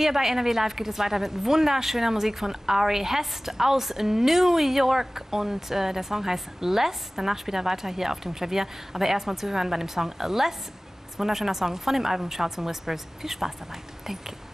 Hier bei NRW Live geht es weiter mit wunderschöner Musik von Ari Hest aus New York und äh, der Song heißt Less. Danach spielt er weiter hier auf dem Klavier, aber erstmal zuhören bei dem Song Less. Das ist ein wunderschöner Song von dem Album Shouts and Whispers. Viel Spaß dabei. Thank you.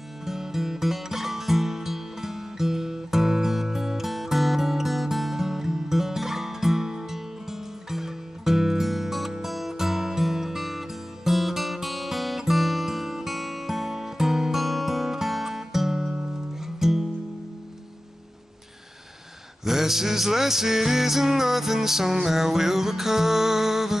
Less is less, it isn't nothing, somehow we'll recover.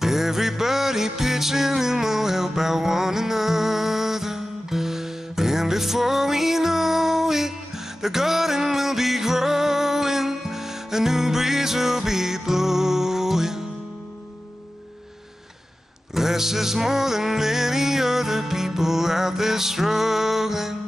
Everybody pitching in will help out one another. And before we know it, the garden will be growing, a new breeze will be blowing. Less is more than many other people out there struggling.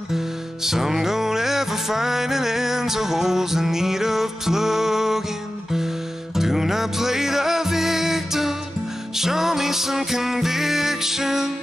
Some don't ever find an end to holes in need of plugging. Do not play the victim. Show me some conviction,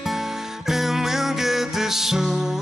and we'll get this sorted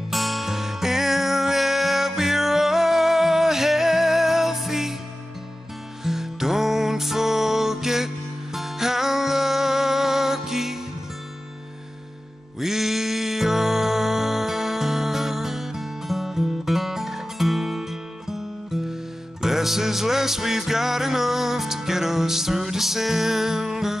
Less is less, we've got enough to get us through December.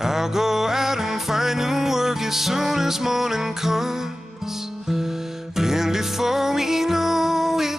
I'll go out and find new work as soon as morning comes. And before we know it,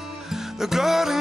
the garden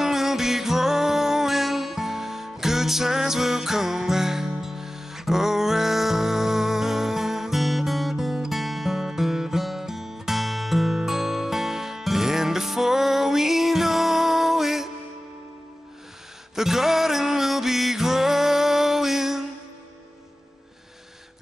the garden will be growing.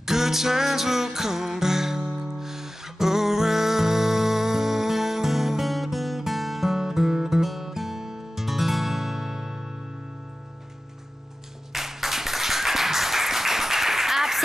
Good times will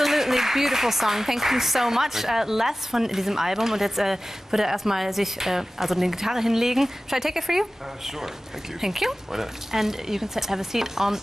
Absolutely beautiful song. Thank you so much. Äh, Les von diesem Album. Und jetzt äh, würde er erstmal sich äh, also eine Gitarre hinlegen. Should I take it for you? Uh, sure, thank you. Thank you. Why not? And you can sit, have a seat on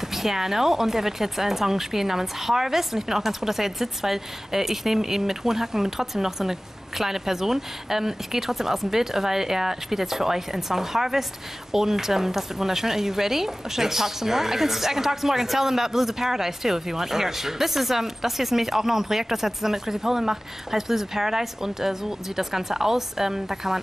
the piano. Und er wird jetzt einen Song spielen namens Harvest. Und ich bin auch ganz froh, dass er jetzt sitzt, weil äh, ich neben ihm mit hohen Hacken bin trotzdem noch so eine kleine Person. Ähm, ich gehe trotzdem aus dem Bild, weil er spielt jetzt für euch einen Song Harvest. Und ähm, das wird wunderschön. Are you ready? Or should Yes. I talk some Yeah, more? yeah, I, can, that's I can talk some more. I can tell them about Blues of Paradise too, if you want. All Here. sure. This is, ähm, das hier ist nämlich auch noch ein Projekt, das er zusammen mit Chrissy Poland macht, heißt Blues of Paradise. Und äh, so sieht das Ganze aus. Ähm, da kann man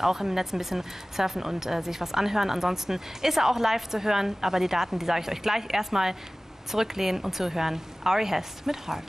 auch im Netz ein bisschen surfen und äh, sich was anhören. Ansonsten ist er auch live zu hören. Aber die Daten, die sage ich euch gleich. Erstmal zurücklehnen und zuhören. Ari Hest mit Harvest.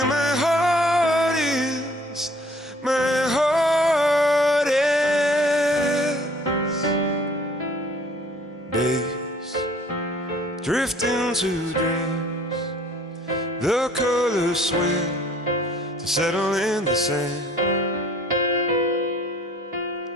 Where my heart is, my heart is. Days drifting to dreams, the colors sweat to settle in the sand.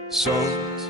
Salt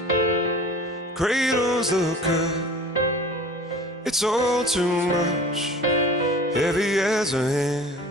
cradles the cut. It's all too much, heavy as a hand,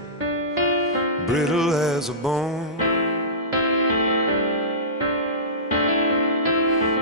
brittle as a bone.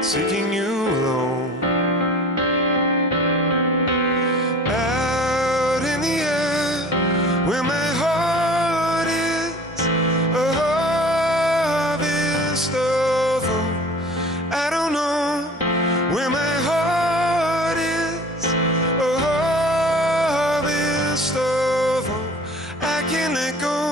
Seeking you alone.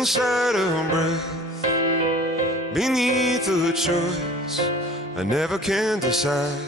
Inside a breath, beneath a choice I never can decide.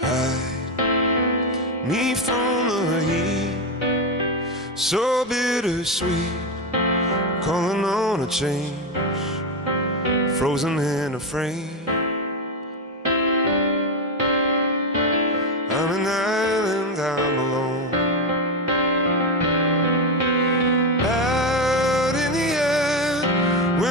Hide me from the heat, so bittersweet, calling on a change, frozen in a frame.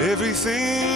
Everything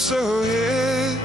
everyone looks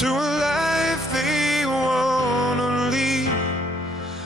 to a life they wanna lead,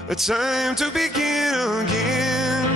a time to begin again,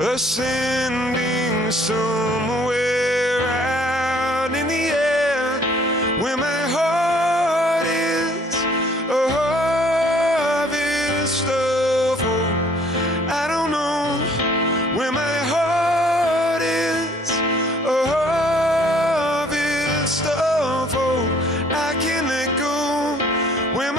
ascending somewhere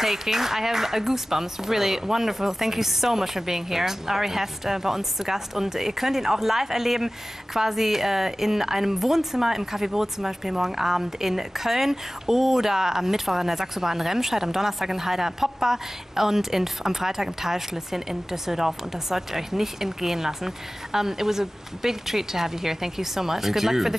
breathtaking. I have a goosebumps. Really wonderful. Thank you so much for being here. Ari Hest äh, bei uns zu Gast. Und ihr könnt ihn auch live erleben, quasi äh, in einem Wohnzimmer im Café Boot zum Beispiel morgen Abend in Köln oder am Mittwoch in der Saxobahn in Remscheid, am Donnerstag in Heider Popbar und in, am Freitag im Talschlösschen in Düsseldorf. Und das solltet ihr euch nicht entgehen lassen. Um, it was a big treat to have you here. Thank you so much. Thank Good you. luck for the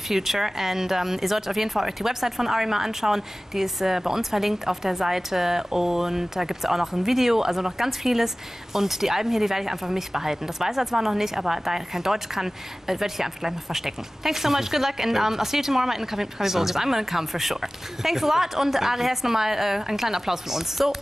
future. And um, ihr solltet auf jeden Fall euch die Website von Ari mal anschauen. Die ist äh, bei uns verlinkt auf der Seite. Und da gibt es auch noch ein Video, also noch ganz vieles. Und die Alben hier, die werde ich einfach für mich behalten. Das weiß er zwar noch nicht, aber da er kein Deutsch kann, äh, werde ich die einfach gleich mal verstecken. Thanks so much, good luck. And um, I'll see you tomorrow night in Bowl, because I'm to come for sure. Thanks a lot. Und Ari Hess nochmal äh, einen kleinen Applaus von uns. So,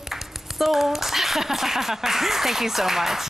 so. Thank you so much.